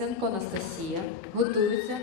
Лисенко Анастасія. Готуються.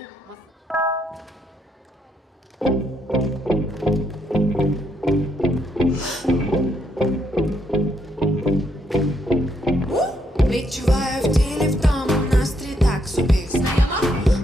Відчуваю в тілі втому настрій так собі?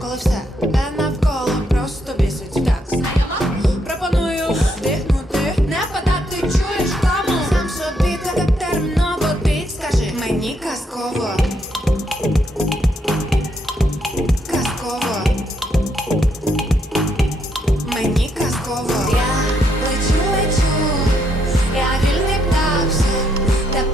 Коли все навколо просто бісить так? Пропоную дихнути, не падати, чуєш кому Сам собі так терміново ти скажи Мені Казково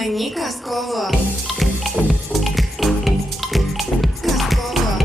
мені казково. Казково.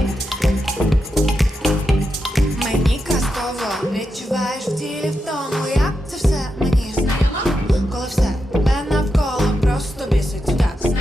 Мені казково. Відчуваєш в тілі в тому, як це все мені знайомо. Коли все навколо просто бісить так.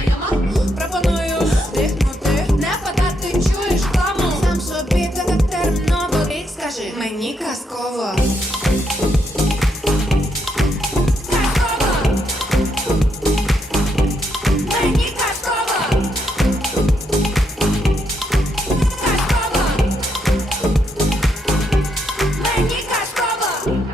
Пропоную дихнути, не падати, чуєш кому. Сам собі так терміново рік скажи. Мені казково.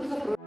nos aproximamos.